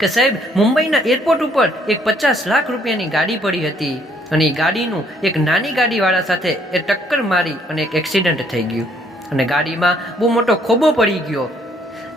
કે સાહેબ, મુંબઈના એરપોર્ટ ઉપર એક પચાસ લાખ રૂપિયાની ગાડી પડી હતી અને એ ગાડીનું એક નાની ગાડીવાળા સાથે એ ટક્કર મારી અને એક એક્સિડન્ટ થઈ ગયું. અને ગાડીમાં બહુ મોટો ખોબો પડી ગયો.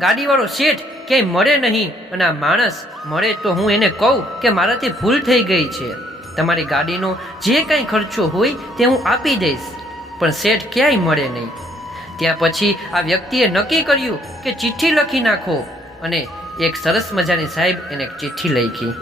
ગાડીવાળો શેઠ ક્યાંય મળે નહીં અને આ માણસ મળે તો હું એને કહું કે મારાથી ભૂલ થઈ ગઈ છે. તમારી ગાડીનો જે કાંઈ ખર્ચો હોય તે હું આપી દઈશ, પણ શેઠ ક્યાંય મળે નહીં. ત્યાં પછી આ વ્યક્તિએ નક્કી કર્યું કે ચિઠ્ઠી લખી નાખો. અને એક સરસ મજાની સાહેબ એને ચિઠ્ઠી લખી.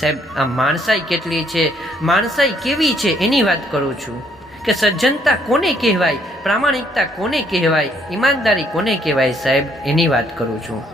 સાહેબ, આ માણસાઈ કેટલી છે? માણસાઈ કેવી છે એની વાત કરું છું. કે સજ્જનતા કોને કહેવાય? પ્રામાણિકતા કોને કહેવાય? ઈમાનદારી કોને કહેવાય સાહેબ? એની વાત કરું છું.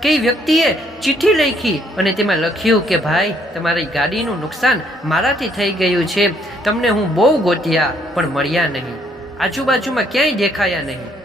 કે એ વ્યક્તિએ ચિઠ્ઠી લખી અને તેમાં લખ્યું કે, ભાઈ, તમારી ગાડીનું નુકસાન મારાથી થઈ ગયું છે. તમને હું બહુ ગોત્યા, પણ મળ્યા નહીં. આજુબાજુમાં ક્યાંય દેખાયા નહીં.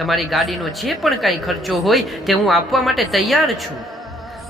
તમારી ગાડીનો જે પણ કાંઈ ખર્ચો હોય તે હું આપવા માટે તૈયાર છું.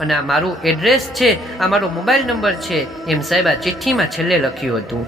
અને આ મારું એડ્રેસ છે, આ મારો મોબાઈલ નંબર છે, એમ સાહેબ આ ચિઠ્ઠીમાં છેલ્લે લખ્યું હતું.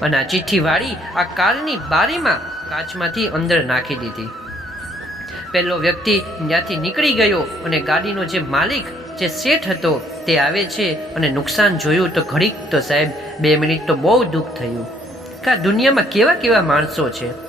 અને આ ચિઠ્ઠી વાળી આ કારની બારીમાં કાચમાંથી અંદર નાખી દીધી. પહેલો વ્યક્તિ ત્યાંથી નીકળી ગયો અને ગાડીનો જે માલિક જે શેઠ હતો તે આવે છે અને નુકસાન જોયું તો ઘડીક તો સાહેબ બે મિનિટ તો બહુ દુઃખ થયું. કે આ દુનિયામાં કેવા કેવા માણસો છે?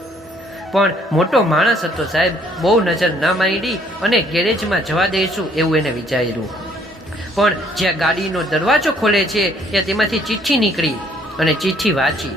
પણ મોટો માણસ હતો સાહેબ. બહુ નજર ન માંડી અને ગેરેજમાં જવા દઈશું એવું એને વિચાર્યું. પણ જ્યાં ગાડીનો દરવાજો ખોલે છે, ત્યાં તેમાંથી ચિઠ્ઠી નીકળી અને ચિઠ્ઠી વાંચી.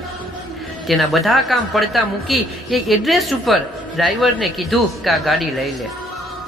તેના બધા કામ પડતા મૂકી એ એડ્રેસ ઉપર ડ્રાઈવરને કીધું કે આ ગાડી લઈ લે.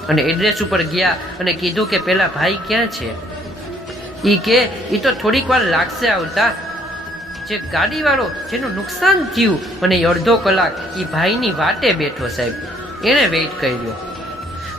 અને એડ્રેસ ઉપર ગયા અને કીધું કે પેલા ભાઈ ક્યાં છે? ઈ કે એ તો થોડીક વાર લાગશે આવતા જે ગાડીવાળો જેનું નુકસાન થયું અને અડધો કલાક એ ભાઈની વાટે બેઠો સાહેબ. એણે વેઇટ કર્યો.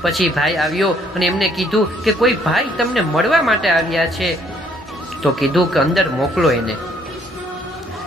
પછી ભાઈ આવ્યો અને એમને કીધું કે કોઈ ભાઈ તમને મળવા માટે આવ્યા છે. તો કીધું કે અંદર મોકલો એને.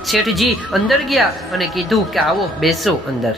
શેઠજી અંદર ગયા અને કીધું કે આવો બેસો અંદર.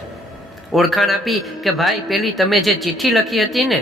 ઓળખાણ આપી કે ભાઈ પેલી તમે જે ચિઠ્ઠી લખી હતી ને,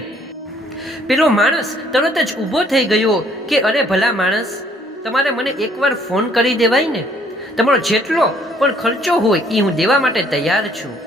પેલો માણસ તરત જ ઊભો થઈ ગયો કે અરે ભલા માણસ, તમારે મને એકવાર ફોન કરી દેવાય ને? તમારો જેટલો પણ ખર્ચો હોય એ હું દેવા માટે તૈયાર છું.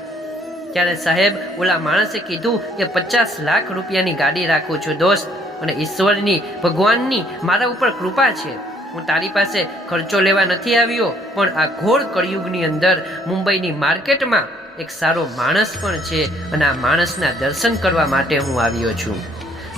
ત્યારે સાહેબ, ઓલા માણસે કીધું કે પચાસ લાખ રૂપિયાની ગાડી રાખું છું, દોસ્ત. અને ઈશ્વરની, ભગવાનની, મારા ઉપર કૃપા છે. હું તારી પાસે ખર્ચો લેવા નથી આવ્યો, પણ આ ઘોર કળિયુગની અંદર મુંબઈની માર્કેટમાં એક સારો માણસ પણ છે અને આ માણસના દર્શન કરવા માટે હું આવ્યો છું.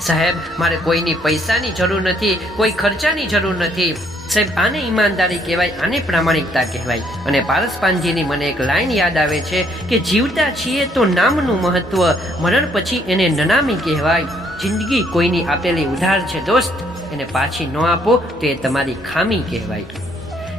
સાહેબ, મારે કોઈની પૈસાની જરૂર નથી, કોઈ ખર્ચાની જરૂર નથી. સાહેબ આને ઈમાનદારી કહેવાય, આને પ્રામાણિકતા કહેવાય. અને પારસ પાનજીની મને એક લાઈન યાદ આવે છે કે જીવતા છીએ તો નામનું મહત્વ, મરણ પછી એને નનામી કહેવાય. જિંદગી કોઈની આપેલી ઉધાર છે દોસ્ત, એને પાછી ન આપો, તો એ તમારી ખામી કહેવાય.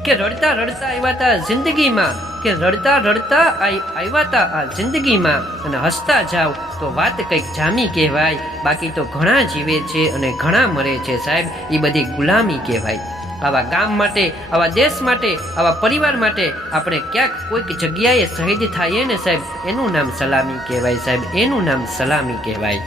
કે રડતા રડતા આવ્યા તા જિંદગીમાં, કે રડતા રડતા આવ્યા તા આ જિંદગીમાં, અને હસતા જાઓ તો વાત કંઈક જામી કહેવાય. બાકી તો ઘણા જીવે છે અને ઘણા મરે છે સાહેબ એ બધી ગુલામી કહેવાય. આવા ગામ માટે, આવા દેશ માટે, આવા પરિવાર માટે આપણે ક્યાંક કોઈક જગ્યાએ શહીદ થાય ને સાહેબ, એનું નામ સલામી કહેવાય સાહેબ, એનું નામ સલામી કહેવાય.